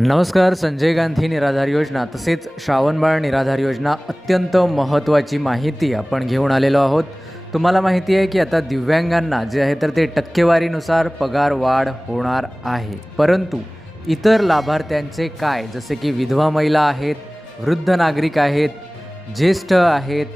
नमस्कार संजय गांधी निराधार योजना तसेच श्रावणबाळ निराधार योजना अत्यंत महत्त्वाची माहिती आपण घेऊन आलेलो आहोत. तुम्हाला माहिती आहे की आता दिव्यांगांना जे आहे तर ते टक्केवारीनुसार पगार वाढ होणार आहे. परंतु इतर लाभार्थ्यांचे काय? जसे की विधवा महिला आहेत वृद्ध नागरिक आहेत ज्येष्ठ आहेत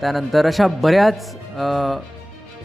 त्यानंतर अशा बऱ्याच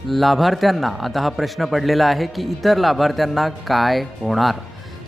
लाभार्थ्यांना आता हा प्रश्न पडलेला आहे की इतर लाभार्थ्यांना काय होणार?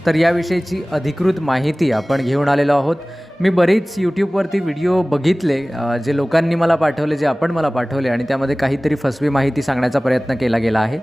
तर याविषयीची अधिकृत माहिती आपण घेऊन आलेलो आहोत. मी बरेच यूट्यूबवरती व्हिडिओ बघितले जे लोकांनी मला पाठवले जे आपण मला पाठवले आणि त्यामध्ये काहीतरी फसवी माहिती सांगण्याचा प्रयत्न केला गेला आहे.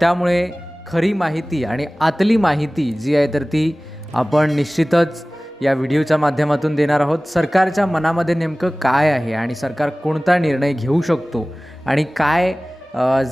त्यामुळे खरी माहिती आणि आतली माहिती जी आहे तर ती आपण निश्चितच या व्हिडिओच्या माध्यमातून देणार आहोत. सरकारच्या मनामध्ये नेमकं काय आहे आणि सरकार कोणता निर्णय घेऊ शकतो आणि काय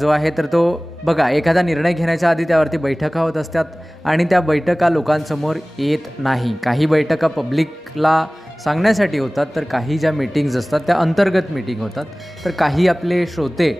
जो आहे तर तो बघा एखादा निर्णय घेण्याच्या आधी त्यावरती बैठका होत असतात आणि त्या बैठका लोकांसमोर येत नाही. काही बैठका पब्लिकला सांगण्यासाठी होतात तर काही ज्या मीटिंग्ज असतात त्या अंतर्गत मीटिंग होतात. तर काही आपले श्रोते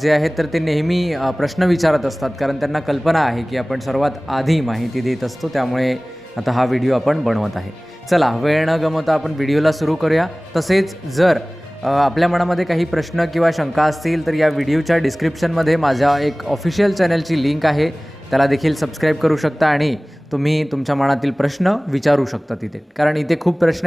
जे आहेत तर ते नेहमी प्रश्न विचारत असतात कारण त्यांना कल्पना आहे की आपण सर्वात आधी माहिती देत असतो त्यामुळे आता हा व्हिडिओ आपण बनवत आहे. चला वेळ न गमवता आपण व्हिडिओला सुरू करूया. तसेच जर आपल्या मनामध्ये काही प्रश्न किंवा शंका असतील तर या व्हिडिओच्या डिस्क्रिप्शनमध्ये माझ्या एक ऑफिशियल चॅनलची लिंक आहे. त्याला देखील सबस्क्राईब करू शकता आणि तुम्ही तुमच्या मनातील प्रश्न विचारू शकता तिथे. कारण इथे खूप प्रश्न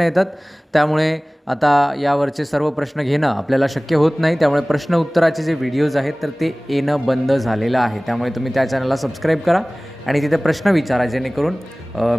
येतात. त्यामुळे आता यावरचे सर्व प्रश्न घेणं आपल्याला शक्य होत नाही. त्यामुळे प्रश्न उत्तराचे जे व्हिडिओज आहेत तर ते येणं बंद झालेलं आहे. त्यामुळे तुम्ही त्या चॅनलला सबस्क्राईब करा आणि तिथे प्रश्न विचारा जेणेकरून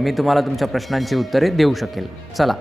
मी तुम्हाला तुमच्या प्रश्नांची उत्तरे देऊ शकेल. चला.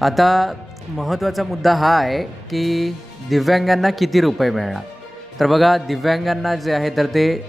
आता महत्त्वाचा मुद्दा हा आहे की दिव्यांगांना किती रुपये मिळणार? तर बघा दिव्यांगांना जे आहे तर ते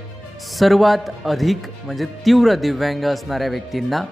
सर्वात अधिक म्हणजे तीव्र दिव्यांग असणाऱ्या व्यक्तींना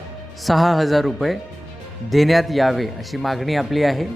सहा हजार रुपये देण्यात यावे अशी मागणी आपली आहे.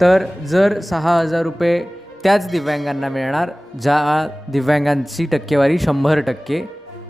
तर जर सहा हजार रुपये त्याच दिव्यांगांना मिळणार ज्या दिव्यांगांची टक्केवारी शंभर टक्के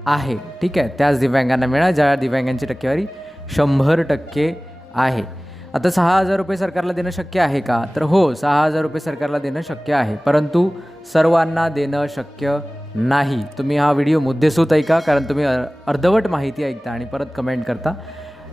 आहे ठीक आहे? त्याच दिव्यांगांना मिळणार ज्या दिव्यांगांची टक्केवारी शंभर टक्के आहे. आता सहा हजार रुपये सरकारला देणं शक्य आहे का? तर हो सहा हजार रुपये सरकारला देणं शक्य आहे परंतु सर्वांना देणं शक्य नाही. तुम्ही हा व्हिडिओ मुद्देसूत ऐका कारण तुम्ही अर्धवट माहिती ऐकता आणि परत कमेंट करता.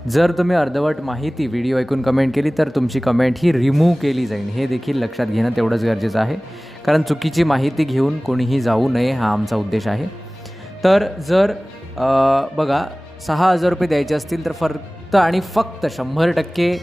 जर तुम्ही अर्धवट माहिती व्हिडिओ ऐकून कमेंट केली तर तुमची कमेंट ही रिमूव्ह केली जाईल. हे देखील लक्षात घेणं तेवढंच गरजेचं आहे. कारण चुकीची माहिती घेऊन कोणीही जाऊ नये हा आमचा उद्देश आहे. तर जर बघा सहा हजार रुपये द्यायचे असतील तर फक्त आणि फक्त शंभर टक्के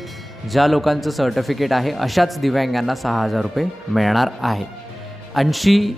ज्या लोकांचं सर्टिफिकेट आहे अशाच दिव्यांगांना सहा हजार रुपये मिळणार आहे. ऐंशी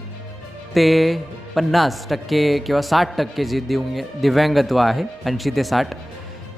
ते पन्नास टक्के किंवा साठ टक्के जे दिव्य दिव्यांगत्व आहे ऐंशी ते साठ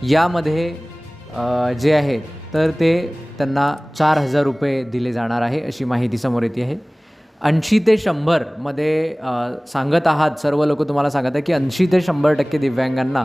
यामध्ये जे आहे तर ते त्यांना चार हजार रुपये दिले जाणार आहे अशी माहिती समोर येते आहे. ऐंशी ते शंभरमध्ये सांगत आहात सर्व लोक तुम्हाला सांगत आहे की ऐंशी ते शंभर टक्के दिव्यांगांना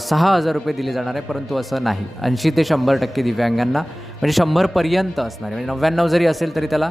सहा हजार रुपये दिले जाणार आहे परंतु असं नाही. ऐंशी ते शंभर टक्के दिव्यांगांना म्हणजे शंभरपर्यंत असणार आहे. म्हणजे नव्याण्णव जरी असेल तरी त्याला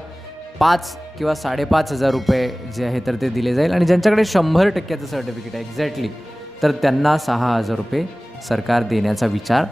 पाच किंवा साडेपाच हजार रुपये जे आहे तर ते दिले जाईल. आणि ज्यांच्याकडे शंभर टक्क्याचं सर्टिफिकेट आहे एक्झॅक्टली तर त्यांना सहा हजार रुपये सरकार देण्याचा विचार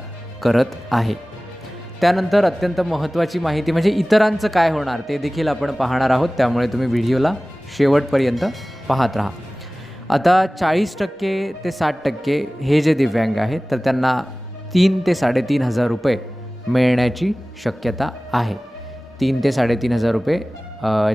करत आहे. त्यानंतर अत्यंत महत्त्वाची माहिती म्हणजे इतरांचं काय होणार ते देखील आपण पाहणार आहोत. त्यामुळे तुम्ही व्हिडिओला शेवटपर्यंत पाहत राहा. आता चाळीस टक्के ते साठ टक्के हे जे दिव्यांग आहेत तर त्यांना तीन ते साडेतीन हजार रुपये मिळण्याची शक्यता आहे. तीन ते साडेतीन हजार रुपये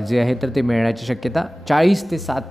जे आहे तर ते मिळण्याची शक्यता. चाळीस ते सात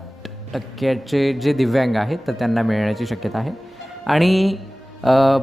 टक्क्याचे जे दिव्यांग आहेत तर त्यांना मिळण्याची शक्यता आहे. आणि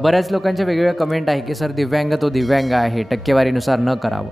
बऱ्याच लोकांच्या वेगवेगळ्या कमेंट आहे की सर दिव्यांग तो दिव्यांग आहे टक्केवारीनुसार न करावं.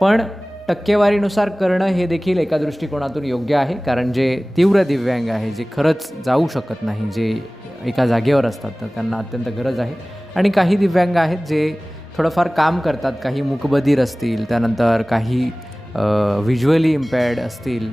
पण टक्केवारीनुसार करणं हे देखील एका दृष्टिकोनातून योग्य आहे कारण जे तीव्र दिव्यांग आहे जे खरंच जाऊ शकत नाही जे एका जागेवर असतात तर त्यांना अत्यंत गरज आहे. आणि काही दिव्यांग आहेत जे थोडंफार काम करतात काही मूकबधीर असतील त्यानंतर काही व्हिज्युअली इम्पॅर्ड असतील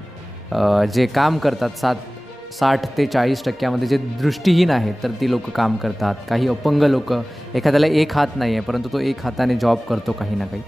जे काम करतात सात साठ ते चाळीस टक्क्यामध्ये जे दृष्टीहीन आहेत तर ती लोकं काम करतात. काही अपंग लोक एखाद्याला एक हात नाही आहे परंतु तो एक हाताने जॉब करतो काही ना काही.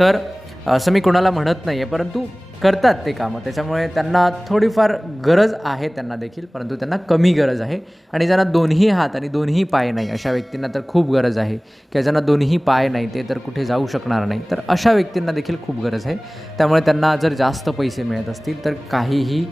तर असं मी कोणाला म्हणत नाही आहे परंतु करतात ते कामं. त्याच्यामुळे त्यांना थोडीफार गरज आहे त्यांना देखील परंतु त्यांना कमी गरज आहे. आणि ज्यांना दोन्ही हात आणि दोन्ही पाय नाही अशा व्यक्तींना तर खूप गरज आहे. किंवा ज्यांना दोन्ही पाय नाही ते तर कुठे जाऊ शकणार नाही. तर अशा व्यक्तींना देखील खूप गरज आहे. त्यामुळे त्यांना जर जास्त पैसे मिळत असतील तर काहीही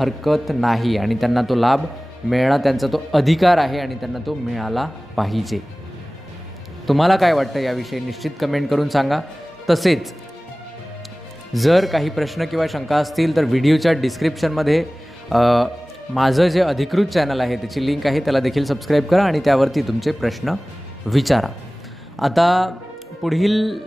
हरकत नाही. आणि त्यांना तो लाभ मिळणं त्यांचा तो अधिकार आहे आणि त्यांना तो मिळाला पाहिजे. तुम्हाला काय वाटतं याविषयी? निश्चित कमेंट करून सांगा. तसेच जर काही प्रश्न किंवा शंका असतील तर व्हिडिओच्या डिस्क्रिप्शनमध्ये माझं जे अधिकृत चॅनल आहे त्याची लिंक आहे त्याला देखील सबस्क्राईब करा आणि त्यावरती तुमचे प्रश्न विचारा. आता पुढील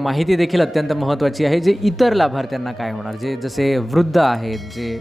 माहिती देखील अत्यंत महत्त्वाची आहे जे इतर लाभार्थ्यांना काय होणार? जे जसे वृद्ध आहेत जे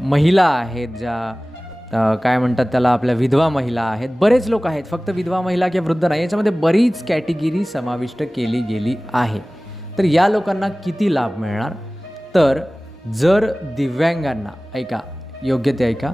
महिला आहेत ज्या काय म्हणतात त्याला आपल्या विधवा महिला आहेत. बरेच लोक आहेत फक्त विधवा महिला किंवा वृद्ध नाही. याच्यामध्ये बरीच कॅटेगरी समाविष्ट केली गेली आहे. तर या लोकांना किती लाभ मिळणार? तर जर दिव्यांगांना ऐका योग्य ते ऐका.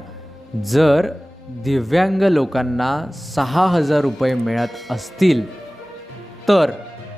जर दिव्यांग लोकांना सहा हजार रुपये मिळत असतील तर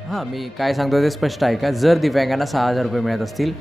हां मी काय सांगतो ते स्पष्ट आहे का? जर दिव्यांगांना सहा हजार रुपये मिळत असतील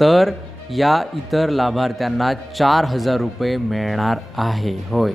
तर या इतर लाभार्थ्यांना चार हजार रुपये मिळणार आहे. होय.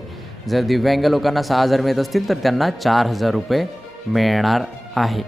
जर दिव्यांग लोकांना सहा हजार मिळत असतील तर त्यांना चार हजार रुपये मिळणार आहे.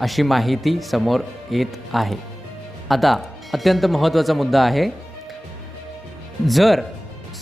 अशी माहिती समोर येत आहे. आता अत्यंत महत्त्वाचा मुद्दा आहे. जर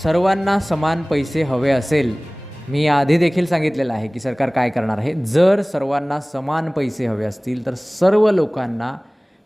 सर्वांना समान पैसे हवे असेल मी आधी देखील सांगितलेलं आहे की सरकार काय करणार आहे. जर सर्वांना समान पैसे हवे असतील तर सर्व लोकांना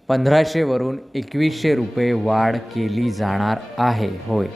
पंधराशेवरून एकवीसशे रुपये वाढ केली जाणार आहे. होय.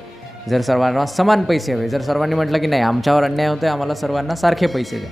जर सर्वांना समान पैसे हवे जर सर्वांनी म्हटलं की नाही आमच्यावर अन्याय होतो आहे आम्हाला सर्वांना सारखे पैसे द्या.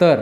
तर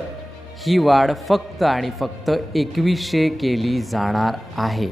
ही वाढ फक्त आणि फक्त एकवीसशे केली जाणार आहे.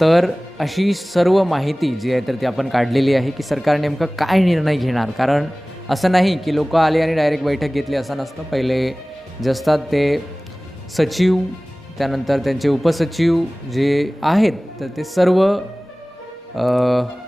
तर अशी सर्व माहिती जी आहे तर ती आपण काढलेली आहे की सरकार नेमकं काय निर्णय घेणार? कारण असं नाही की लोक आले आणि डायरेक्ट बैठक घेतली असं नसतं. पहिले जे असतात ते सचिव त्यानंतर त्यांचे उपसचिव जे आहेत तर ते सर्व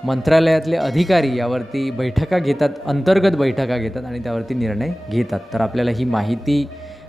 मंत्रालयातले अधिकारी यावरती बैठका घेतात अंतर्गत बैठका घेतात आणि त्यावरती निर्णय घेतात. तर आपल्याला ही माहिती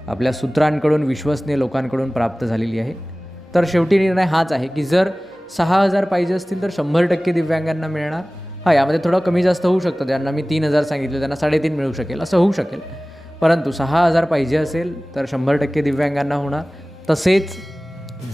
आपल्या सूत्रांकडून विश्वसनीय लोकांकडून प्राप्त झालेली आहे. तर शेवटी निर्णय हाच आहे की जर सहा हजार पाहिजे असतील तर शंभर टक्के दिव्यांगांना मिळणार. हा यामध्ये थोडं कमी जास्त होऊ शकतं. ज्यांना मी तीन हजार सांगितले त्यांना साडेतीन मिळू शकेल असं होऊ शकेल. परंतु सहा हजार पाहिजे असेल तर शंभर टक्के दिव्यांगांना होणार. तसेच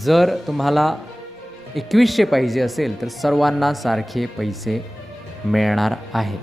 जर तुम्हाला एकवीसशे पाहिजे असेल तर सर्वांना सारखे पैसे मिळणार आहे.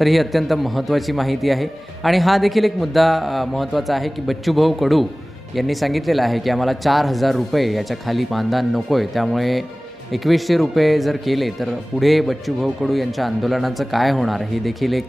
तर ही अत्यंत महत्त्वाची माहिती आहे. आणि हा देखील एक मुद्दा महत्त्वाचा आहे की बच्चूभाऊ कडू यांनी सांगितलेलं आहे की आम्हाला चार हजार रुपये याच्या खाली मानधन नको आहे त्यामुळे एकवीसशे रुपये जर केले तर पुढे बच्चूभाऊ कडू यांच्या आंदोलनाचं काय होणार? ही देखील एक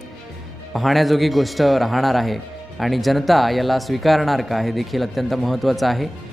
पाहण्याजोगी गोष्ट राहणार आहे. आणि जनता याला स्वीकारणार का? हे देखील अत्यंत महत्त्वाचं आहे.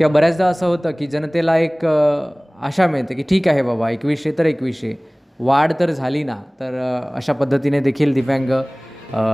किंवा बऱ्याचदा असं होतं की जनतेला एक आशा मिळते की ठीक आहे बाबा एकवीसशे तर एकवीसशे. वाढ तर झाली ना तर अशा पद्धतीने देखील दिव्यांग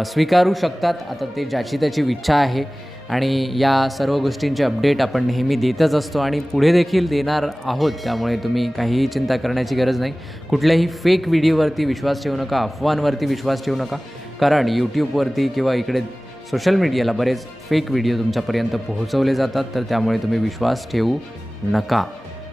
स्वीकारू शकतात. आता ते ज्याची त्याची इच्छा आहे आणि या सर्व गोष्टींचे अपडेट आपण नेहमी देतच असतो आणि पुढे देखील देणार आहोत. त्यामुळे तुम्ही काहीही चिंता करण्याची गरज नाही. कुठल्याही फेक व्हिडिओवरती विश्वास ठेवू नका अफवांवरती विश्वास ठेवू नका. कारण यूट्यूबवरती किंवा इकडे सोशल मीडियाला बरेच फेक व्हिडिओ तुमच्यापर्यंत पोहोचवले जातात तर त्यामुळे तुम्ही विश्वास ठेवू नका.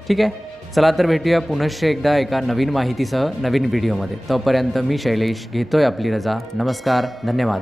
ठीक आहे? चला तर भेटूया पुनश्च एकदा एका नवीन माहितीसह नवीन व्हिडिओमध्ये तोपर्यंत मी शैलेश घेतोय आपली रजा. नमस्कार धन्यवाद.